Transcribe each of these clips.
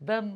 Ben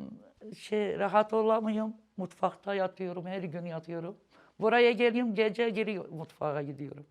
şey rahat olamıyorum. Mutfakta yatıyorum, her gün yatıyorum. Buraya geliyorum, gece giriyor mutfağa gidiyorum.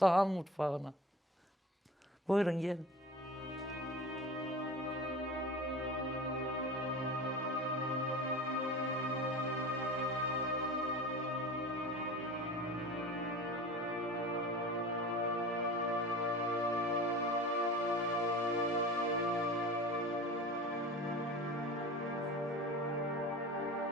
Dağın mutfağına. Buyurun gelin.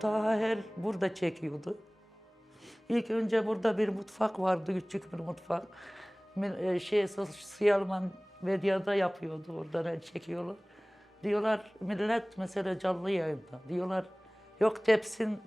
Taher burada çekiyordu. İlk önce burada bir mutfak vardı, küçük bir mutfak. E, Şey, sosyal medyada yapıyordu, oradan çekiyorlar. Diyorlar millet mesela canlı yayında. Diyorlar yok tepsin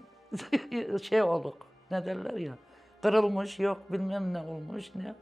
şey oluk, ne derler ya, kırılmış, yok bilmem ne olmuş ne.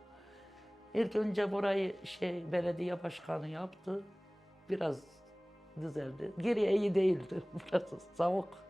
İlk önce burayı şey belediye başkanı yaptı. Biraz düzeldi. Geriye iyi değildi. Biraz soğuk.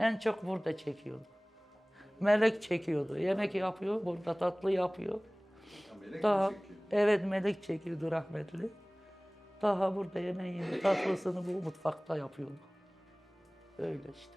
En çok burada çekiyordu. Melek çekiyordu. Yemek yapıyor, burada tatlı yapıyor. Melek Daha, evet melek çekiyordu rahmetli. Daha burada yemeğini, tatlısını bu mutfakta yapıyordu. Öyle işte.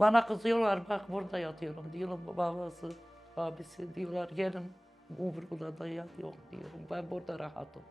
Bana kızıyorlar, bak burada yatıyorum. Diyorum babası, abisi diyorlar gelin bu burada yat yok diyorum. Ben burada rahatım.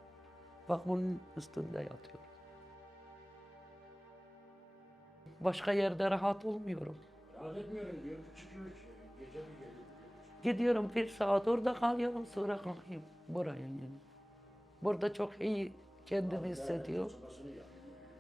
Bak bunun üstünde yatıyorum. Başka yerde rahat olmuyorum. Rahat etmiyorum diyor. Çıkıyor gece bir geliyor. Gidiyorum bir saat orada kalıyorum sonra kalkayım buraya yani. Burada çok iyi kendimi hissediyorum. Sobasını yakıyor.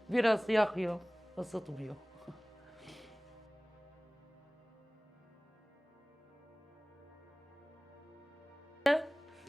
Biraz yakıyor, ısıtmıyor.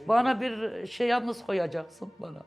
Bana bir şey yalnız koyacaksın bana.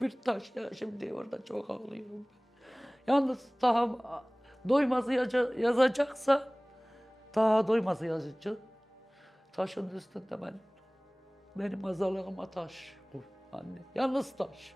Bir taş ya şimdi orada çok ağlıyorum. Yalnız daha doymazı yaza- yazacaksa daha doymazı yazacak. Taşın üstünde ben benim azalığıma taş koy anne. Yalnız taş.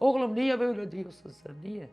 Oğlum niye böyle diyorsun sen niye?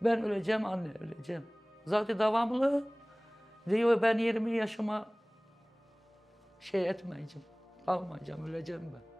Ben öleceğim anne öleceğim. Zaten devamlı diyor ben 20 yaşıma şey etmeyeceğim. Kalmayacağım öleceğim ben.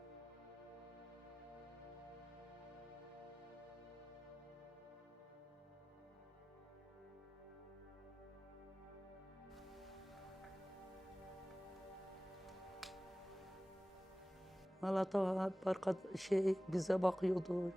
Arka şey bize bakıyordu.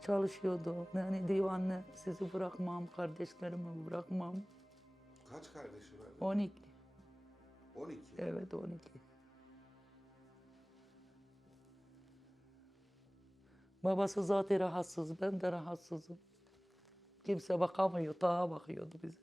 Çalışıyordu. Yani anne sizi bırakmam, kardeşlerimi bırakmam. Kaç kardeşi var? 12. 12. Evet 12. Babası zaten rahatsız, ben de rahatsızım. Kimse bakamıyor, Taha bakıyordu bize.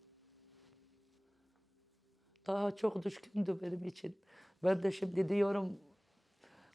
Taha çok düşkündü benim için. Ben de şimdi diyorum,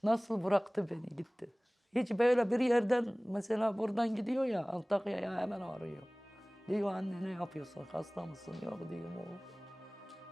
nasıl bıraktı beni gitti. Hiç böyle bir yerden, mesela buradan gidiyor ya, Antakya'ya hemen arıyor. Diyor anne ne yapıyorsun, hasta mısın? Yok diyorum oğlum.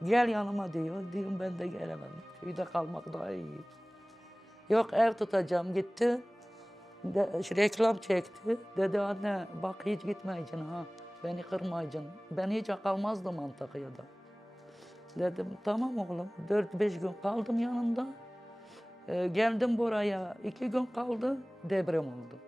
Gel yanıma diyor. Diyorum ben de gelemem. Köyde kalmak daha iyi. Yok ev tutacağım gitti. De, reklam çekti. Dedi anne bak hiç gitmeyeceksin ha. Beni kırmayacaksın. Ben hiç kalmazdım Antakya'da. Dedim tamam oğlum. Dört beş gün kaldım yanında. Ee, geldim buraya. iki gün kaldı. Deprem oldu.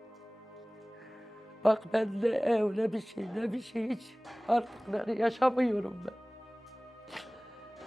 Bak ben de ev ne bir şey ne bir şey hiç artık yaşamıyorum ben.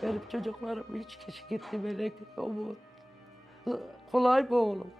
Benim çocuklarım üç kişi gitti melek umut. Kolay mı oğlum?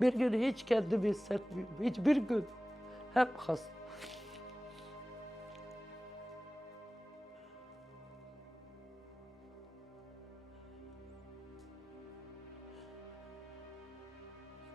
Bir gün hiç kendimi hissetmiyorum. Hiçbir gün. Hep hasta.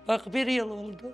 Bak bir yıl oldu.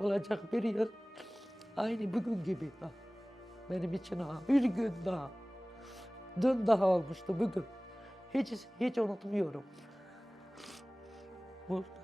Olacak bir yıl. Aynı bugün gibi. Ha. Benim için ha. Bir gün daha. Dün daha olmuştu bugün. Hiç hiç unutmuyorum. Burada.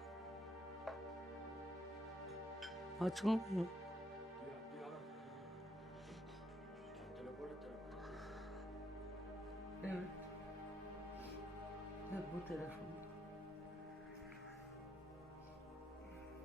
Açılmıyor. Evet. Bu telefon.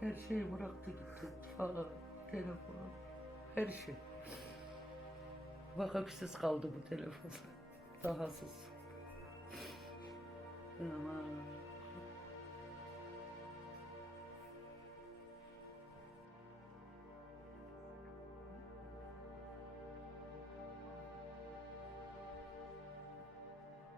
Her şeyi bıraktı gitti. Para, telefon, her şey. Bak öksüz kaldı bu telefon. Dahasız.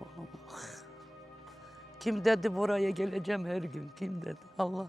Ah. Kim dedi buraya geleceğim her gün? Kim dedi? Allah.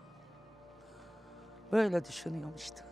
Böyle düşünüyorum işte.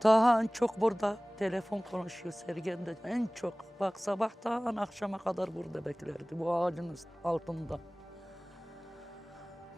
Taha en çok burada telefon konuşuyor Sergen'de. En çok. Bak sabahtan akşama kadar burada beklerdi bu ağacın altında.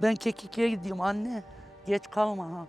Ben Kekik'e gidiyorum anne. Geç kalma ha.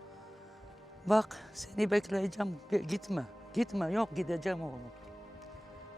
Bak seni bekleyeceğim. Gitme. Gitme. Yok gideceğim oğlum.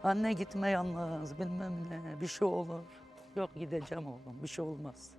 Anne gitme yalnız bilmem ne bir şey olur. Yok gideceğim oğlum bir şey olmaz.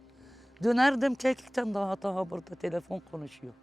Dönerdim kekikten daha daha burada telefon konuşuyor.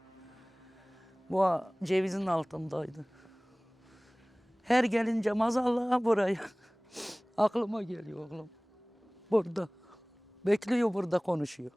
Bu cevizin altındaydı. Her gelince mazallah buraya. Aklıma geliyor oğlum. Burada. Bekliyor burada konuşuyor.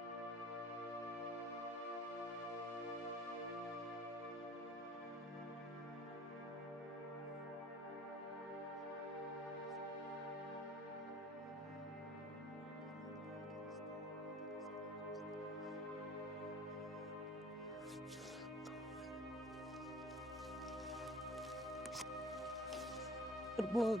Kurbanım,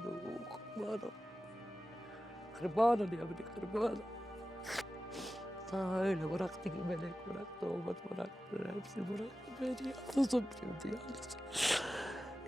kurbanım. Kurbanım ya bir kurbanım. Ta öyle bıraktı ki melek bıraktı, olmadı bıraktı, hepsi bıraktı beni. Yalnızım şimdi yalnız.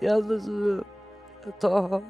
Yalnızım. Taha.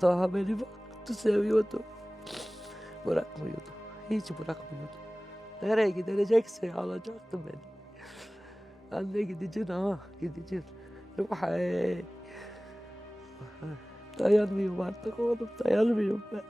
Taha. Beni baktı, seviyordu. Bırakmıyordu. Hiç bırakmıyordu. Nereye gidecekse alacaktı beni. Anne gideceksin ha, gideceksin. Ruhay. Dayanmıyorum artık oğlum, dayanmıyorum ben.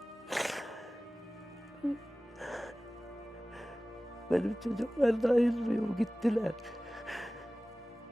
Benim çocuklar dayanmıyor, gittiler.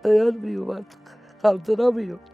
Dayanmıyorum artık, kaldıramıyorum.